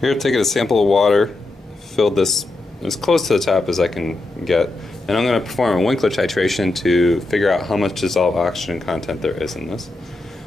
Here, I've taken a sample of water, filled this as close to the top as I can get, and I'm going to perform a Winkler titration to figure out how much dissolved oxygen content there is in this.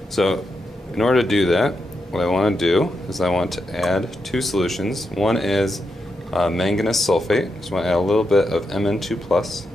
So, in order to do that, what I want to do is I want to add two solutions. One is uh, manganese sulfate. Just want to add a little bit of Mn2 plus.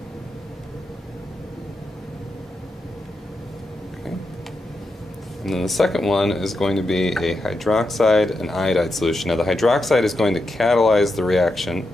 And then the second one is going to be a hydroxide and iodide solution. Now the hydroxide is going to catalyze the reaction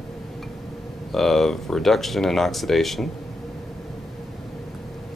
of reduction and oxidation.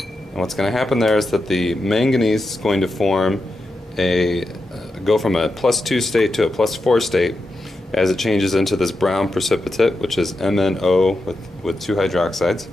And what's going to happen there is that the manganese is going to form a uh, go from a plus 2 state to a plus 4 state as it changes into this brown precipitate, which is MnO with, with two hydroxides.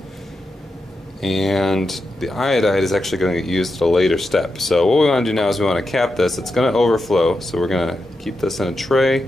And the iodide is actually going to get used at a later step. So what we want to do now is we want to cap this. It's going to overflow, so we're going to keep this in a tray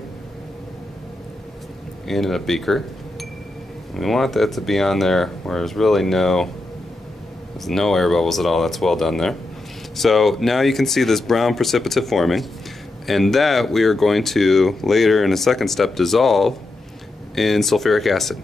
and in a beaker. And we want that to be on there where there's really no there's no air bubbles at all. That's well done there. So now you can see this brown precipitate forming and that we are going to later in a second step dissolve in sulfuric acid.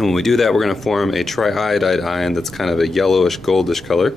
And when we do that we're going to form a triiodide ion that's kind of a yellowish goldish color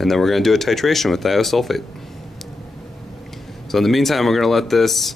and then we're going to do a titration with thiosulfate. So in the meantime we're going to let this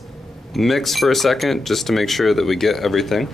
mix for a second just to make sure that we get everything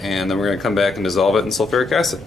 and then we're going to come back and dissolve it in sulfuric acid.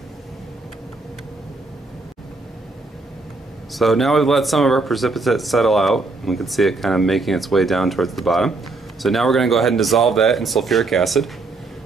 So now we've let some of our precipitate settle out. and We can see it kind of making its way down towards the bottom. So now we're going to go ahead and dissolve that in sulfuric acid.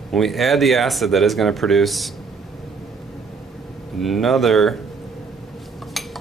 When we add the acid, that is going to produce another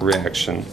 reaction.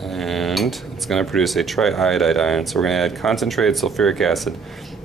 And it's going to produce a triiodide ion. So we're going to add concentrated sulfuric acid.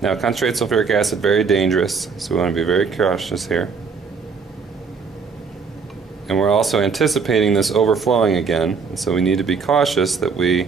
Now concentrated sulfuric acid, very dangerous, so we want to be very cautious here. And we're also anticipating this overflowing again, and so we need to be cautious that we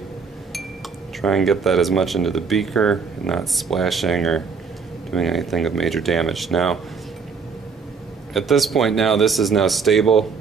try and get that as much into the beaker and not splashing or doing anything of major damage. Now, at this point now, this is now stable,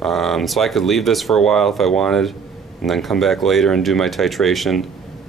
um, so I could leave this for a while if I wanted, and then come back later and do my titration.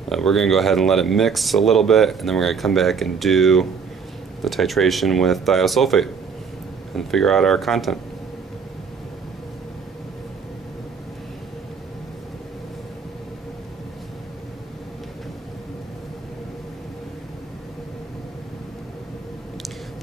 Uh, we're going to go ahead and let it mix a little bit, and then we're going to come back and do the titration with thiosulfate and figure out our content.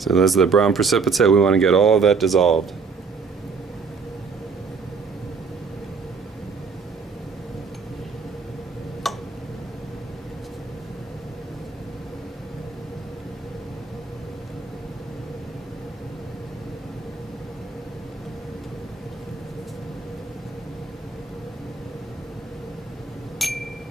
So there's the brown precipitate. We want to get all of that dissolved.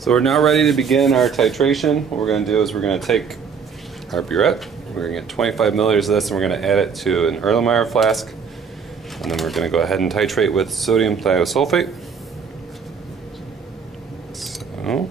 So we're now ready to begin our titration. What we're going to do is we're going to take our burette, we're going to get 25 milliliters of this and we're going to add it to an Erlenmeyer flask. And then we're going to go ahead and titrate with sodium thiosulfate. So.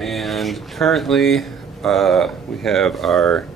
And currently, uh, we have our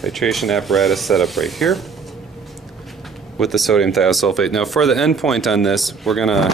titration apparatus set up right here with the sodium thiosulfate. Now, for the endpoint on this, we're gonna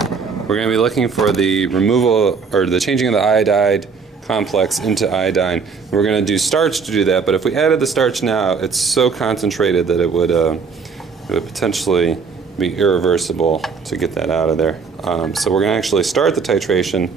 we're gonna be looking for the removal or the changing of the iodide complex into iodine. We're gonna do starch to do that, but if we added the starch now, it's so concentrated that it would uh, it would potentially be irreversible to get that out of there. Um, so we're going to actually start the titration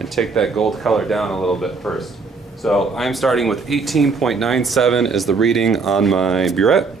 and take that gold color down a little bit first. So I'm starting with 18.97 as the reading on my burette.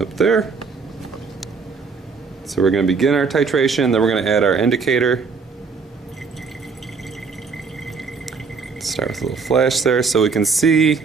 Up there. So we're going to begin our titration, then we're going to add our indicator. Start with a little flash there so we can see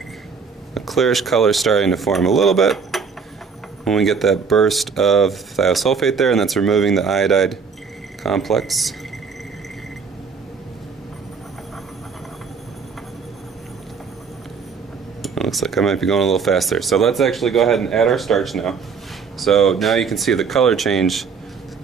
a clearish color starting to form a little bit. When we get that burst of thiosulfate there, and that's removing the iodide complex. It looks like I might be going a little faster. So let's actually go ahead and add our starch now. So now you can see the color change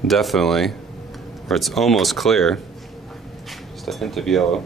definitely, where it's almost clear. Just a hint of yellow.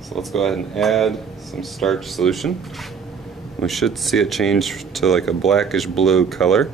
So let's go ahead and add some starch solution. We should see it change to like a blackish blue color.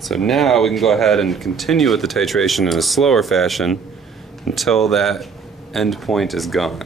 So now we can go ahead and continue with the titration in a slower fashion until that end point is gone.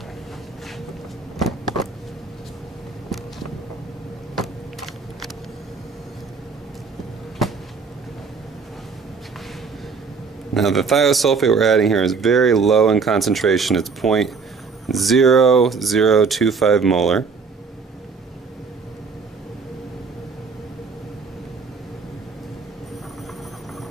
Now the thiosulfate we're adding here is very low in concentration. It's 0.0025 molar.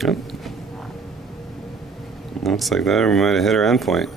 Yep. Looks like that we might have hit our endpoint.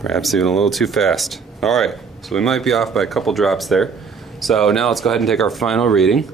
Perhaps even a little too fast. All right, so we might be off by a couple drops there. So now let's go ahead and take our final reading.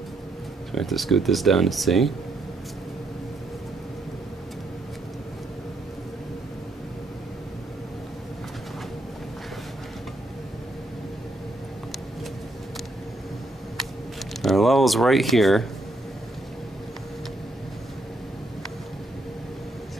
So we have to scoot this down to see. Our level's right here.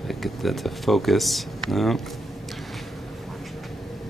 I get that to focus. No.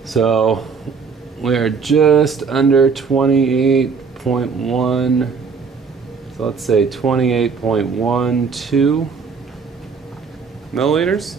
So we are just under 28.1 so let's say 28.12 milliliters.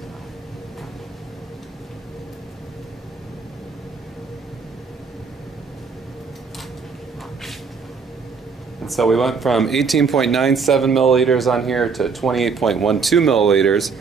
And so we went from 18.97 milliliters on here to 28.12 milliliters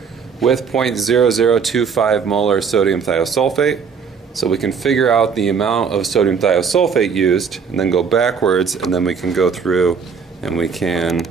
with 0.0025 molar sodium thiosulfate. So we can figure out the amount of sodium thiosulfate used and then go backwards and then we can go through and we can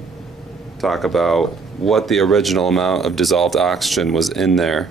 talk about what the original amount of dissolved oxygen was in there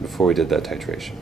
before we did that titration.